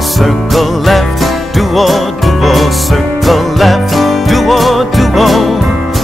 circle left, duo, duo, circle left, duo, duo.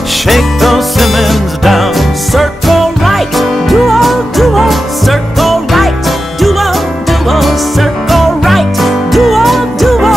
Shake those Simmons down. Circle right, duo, duo, circle right, duo, duo, circle right, duo, duo.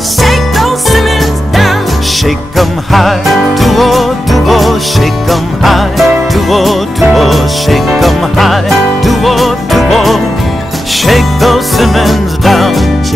Shake those Simmons down. Shake 'em high, duo, duo, shake 'em high, duo, duo, shake 'em high, duo, duo. Shake those Simmons.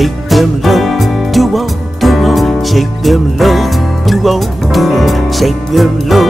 Shake them low, duo, oh, duo, oh. shake them low, duo, oh, duo, shake them low,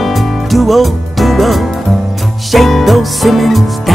duo, duo. Shake those Simmons down.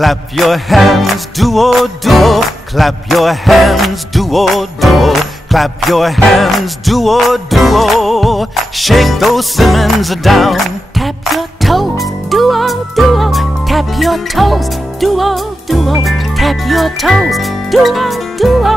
Clap your hands, duo, duo. Clap your hands, duo, duo. Clap your hands, duo, duo. Shake those Simmons down. Tap your toes, duo, duo. Tap your toes, duo, duo. Tap your toes, duo, duo.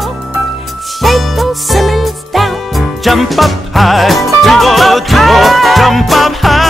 Shake those Simmons down. Jump up high, duo, duo. Jump up high,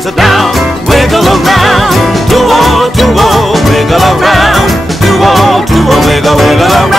Simmons down. Wiggle around, duo, duo. Wiggle around, duo, duo. Wiggle, wiggle around,